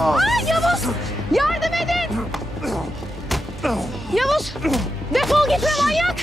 Aa, Yavuz! Yardım edin! Yavuz! Defol gitme manyak!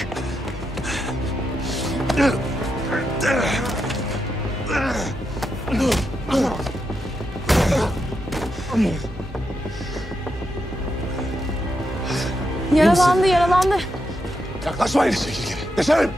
Yaralandı, yaralandı. Yaklaşmayın çekil geri. Geçelim.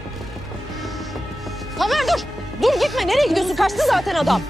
Tamer dur! Dur gitme, nereye gidiyorsun? Kaçtı zaten adam.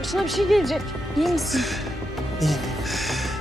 Başına bir şey gelecek. İyi misin?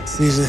Sihirli.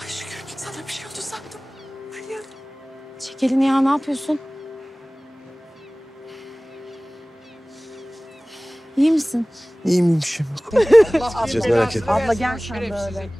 Ay şükür sana bir şey oldu sandım. Meryem. Çek elini ya, ne yapıyorsun? İyi misin? İyi miyim bir şey yok. Gideceğiz merak etme. Abla gel sen böyle.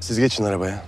Siz geçin arabaya.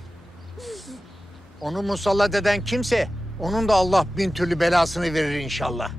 Onu musallat eden kimse onun da Allah bin türlü belasını verir inşallah.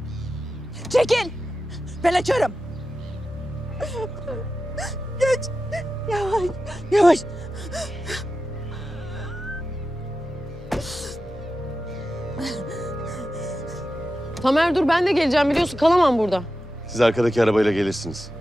Çekil. Ben açarım. Geç. Yavaş. Yavaş. Tamer dur, ben de geleceğim biliyorsun. Kalamam burada. Siz arkadaki arabayla gelirsiniz.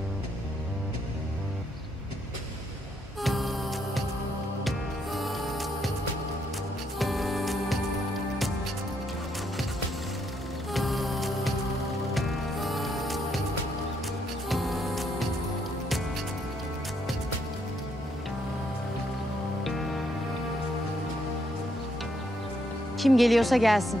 Kim geliyorsa gelsin.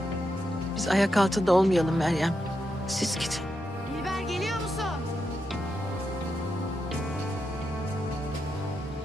Biz ayak altında olmayalım Meryem. Siz gidin. Dilber geliyor musun?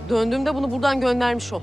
Döndüğümde bunu buradan göndermiş ol.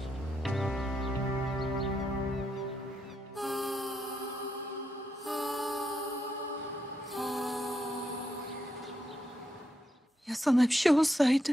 Ya sana bir şey olsaydı?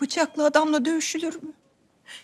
Bıçaklı adamla dövüşülür mü?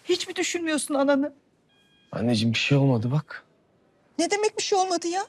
Hiç mi düşünmüyorsun ananı? Anneciğim bir şey olmadı bak. Ne demek bir şey olmadı ya?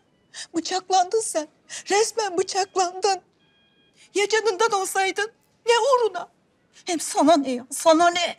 Bıçaklandın sen. Resmen bıçaklandın. Ya canından olsaydın? Ne uğruna? Hem sana ne ya? Sana ne?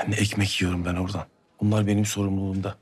Anne ekmek yiyorum ben oradan. Bunlar benim sorumluluğumda.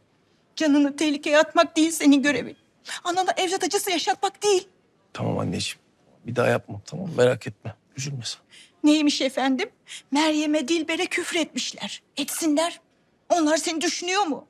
Canını tehlikeye atmak değil senin görevin. Anana evlat acısı yaşatmak değil. Tamam anneciğim. Bir daha yapmam tamam merak etme. Üzülme sen. Neymiş efendim? Meryem'e Dilber'e küfür etmişler. Etsinler. Onlar seni düşünüyor mu?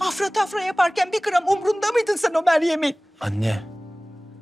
Afra tafra yaparken bir gram umrunda mıydın sen o Meryem'in? Anne.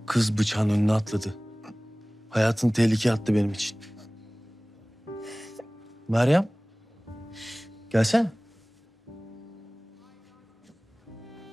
Kız bıçağın önüne atladı. Hayatını tehlikeye attı benim için. Meryem. Gelsene.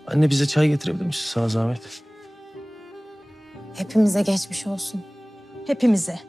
Anne bize çay getirebilir misin sana zahmet? Hepimize geçmiş olsun. Hepimize.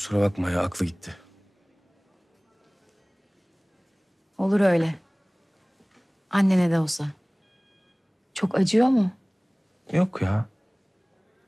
Kusura bakma ya aklı gitti. Olur öyle. Annene de olsa. Çok acıyor mu? Yok ya.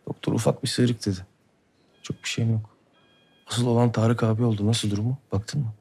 Doktor ufak bir sıyrık dedi. Çok bir şeyim yok. Asıl olan Tarık abi oldu. Nasıl durumu? Baktın mı?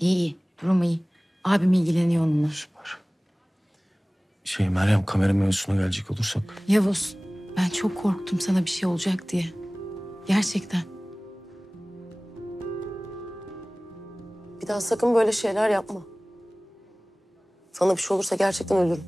İyi iyi. Durumu iyi. Abim ilgileniyor onunla. Süper. Şey Meryem kamera mevzusuna gelecek olursak. Yavuz, ben çok korktum sana bir şey olacak diye. Gerçekten. Daha sakın böyle şeyler yapma. Sana bir şey olursa gerçekten ölürüm.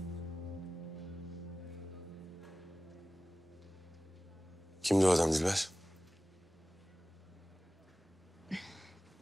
Kimdi o adam Dilber?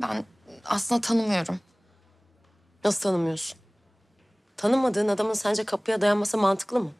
Ben aslında tanımıyorum. Nasıl tanımıyorsun? Tanımadığın adamın sence kapıya dayanması mantıklı mı?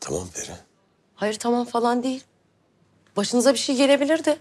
Tamam Peri. Hayır tamam falan değil. Başınıza bir şey gelebilir de.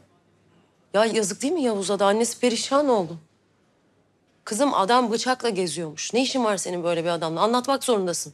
Ya yazık değil mi Yavuz'a da annesi perişan oldu. Kızım adam bıçakla geziyormuş. Ne işin var senin böyle bir adamla? Anlatmak zorundasın.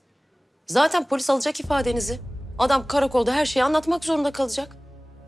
Zaten polis alacak ifadenizi. Adam karakolda her şeyi anlatmak zorunda kalacak.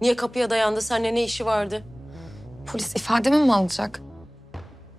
Niye kapıya dayandı? Seninle ne işi vardı? Polis ifademi mi alacak?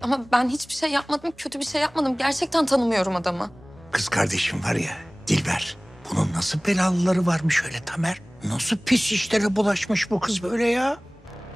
Ama ben hiçbir şey yapmadım, kötü bir şey yapmadım. Gerçekten tanımıyorum adamı. Kız kardeşim var ya Dilber. Bunun nasıl belalıları varmış öyle Tamer? Nasıl pis işlere bulaşmış bu kız böyle ya?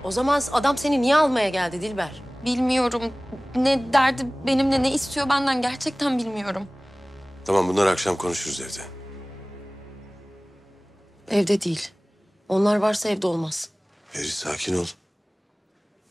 O zaman adam seni niye almaya geldi Dilber? Bilmiyorum ne derdi benimle, ne istiyor benden gerçekten bilmiyorum. Tamam bunları akşam konuşuruz evde. Evde değil. Onlar varsa evde olmaz. Peri sakin ol.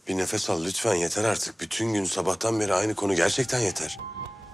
Bir nefes al lütfen yeter artık. Bütün gün sabahtan beri aynı konu gerçekten yeter.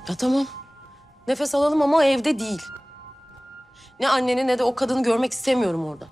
Ya tamam. Nefes alalım ama evde değil. Ne anneni ne de o kadını görmek istemiyorum orada.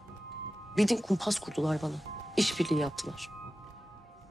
Bildiğin kumpas kurdular bana. İşbirliği yaptılar.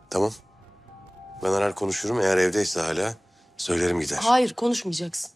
Tamam. Ben arar konuşurum. Eğer evdeyse hala söylerim gider. Hayır konuşmayacaksın.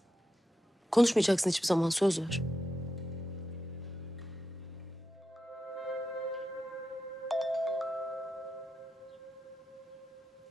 Konuşmayacaksın hiçbir zaman söz ver.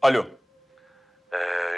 Alo.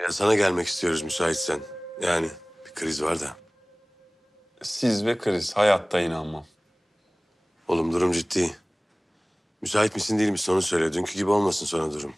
Ya sana gelmek istiyoruz müsaitsen. Yani bir kriz var da. Siz ve kriz hayatta inanmam. Oğlum durum ciddi. Müsait misin değil misin onu söyle. Dünkü gibi olmasın sonra durum.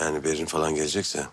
Yani Berin falan gelecekse.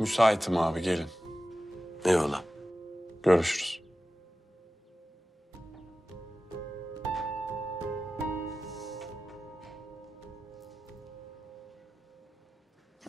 Müsaitim abi gelin. Eyvallah. Görüşürüz.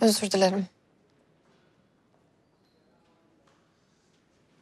Özür dilerim.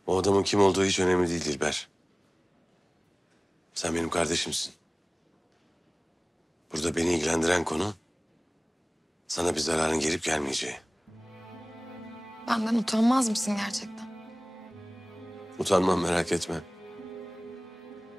O adamın kim olduğu hiç önemli değil Dilber. Sen benim kardeşimsin. Burada beni ilgilendiren konu... ...sana bir zararın gelip gelmeyeceği. Benden utanmaz mısın gerçekten? Utanmam merak etme.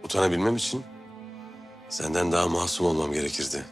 Utanabilmem için senden daha masum olmam gerekirdi.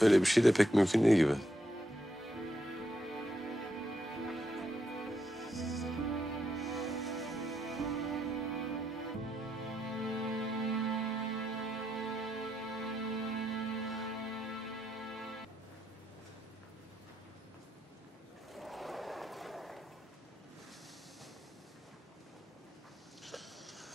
Öyle bir şey de pek mümkün değil gibi.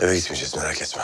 Eve gitmeyeceğiz merak etme.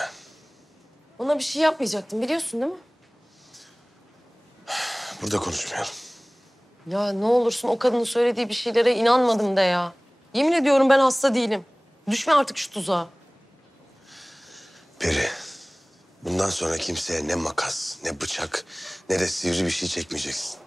Ona bir şey yapmayacaktım biliyorsun değil mi? Burada konuşmayalım. Ya ne olursun o kadının söylediği bir şeylere inanmadım de ya. Yemin ediyorum ben hasta değilim. Düşme artık şu tuzağa. Peri, bundan sonra kimseye ne makas, ne bıçak, ne de sivri bir şey çekmeyeceksin.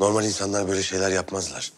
Normal insanlar böyle şeyler yapmazlar.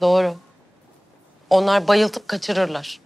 Doğru. Onlar bayıltıp kaçırırlar.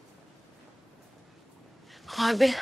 Abi.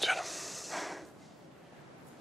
Canım.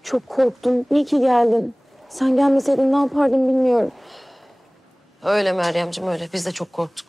Çok korktum. İyi ki geldin. Sen gelmeseydin ne yapardım bilmiyorum. Öyle Meryemciğim öyle. Biz de çok korktuk.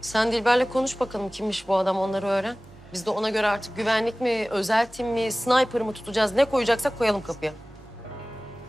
Sen Dilber'le konuş bakalım kimmiş bu adam onları öğren. Biz de ona göre artık güvenlik mi, özel tim mi, sniper mı tutacağız ne koyacaksak koyalım kapıya.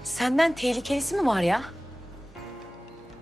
Senden tehlikelisi mi var ya?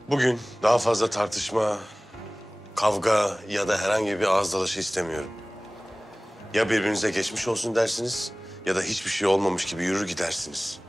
Bugün daha fazla tartışma, kavga ya da herhangi bir ağız dalaşı istemiyorum. Ya birbirinize geçmiş olsun dersiniz ya da hiçbir şey olmamış gibi yürür gidersiniz.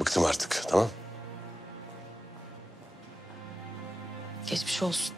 Bıktım artık, tamam? Geçmiş olsun.